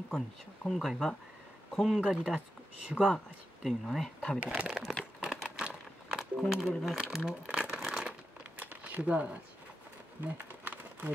はいこんにちは今回はこんがりラスクシュガー味っていうのをね食べていただきますこんがりラスクのシュガー味ね。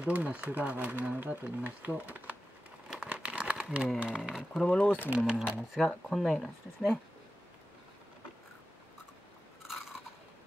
どんなシュガー味なのかと言いますとえー、これもロースのものなんですがこんなようなやつですね。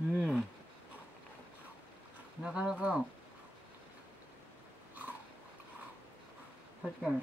うん。なかなか確かに。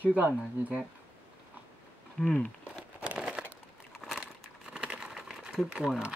シュガーの味でうん結構な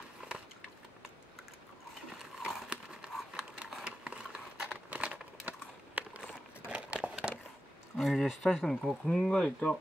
あれです確かにこうこんがりと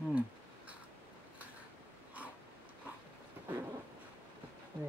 うん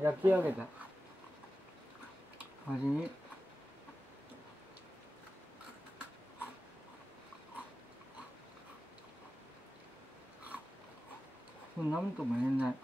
焼き上げた味に何とも言えない。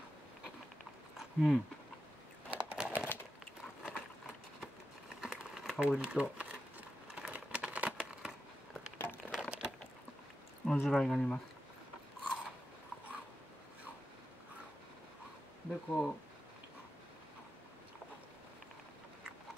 うん。香りと。味わいがあります。でこ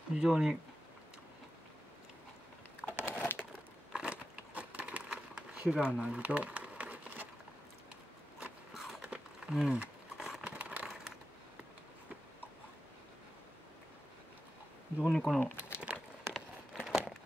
う非常に。シュガーの味とうん。非常にこの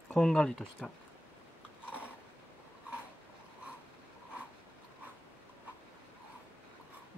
こんがりとした。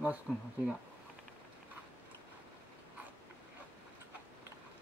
ラスクの味が。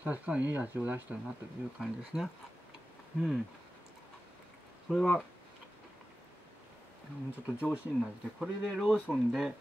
確かにいい味を出したなという感じですね。うん。これはちょっと上品な味でこれでローソンで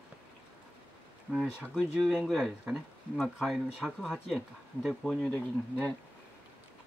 110円ぐらいですかね。今買える。108円か。で購入できるんで。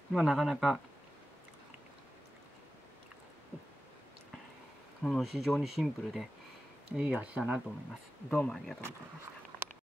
まあなかなかこの非常にシンプルでいい味だなと思います。どうもありがとうございました。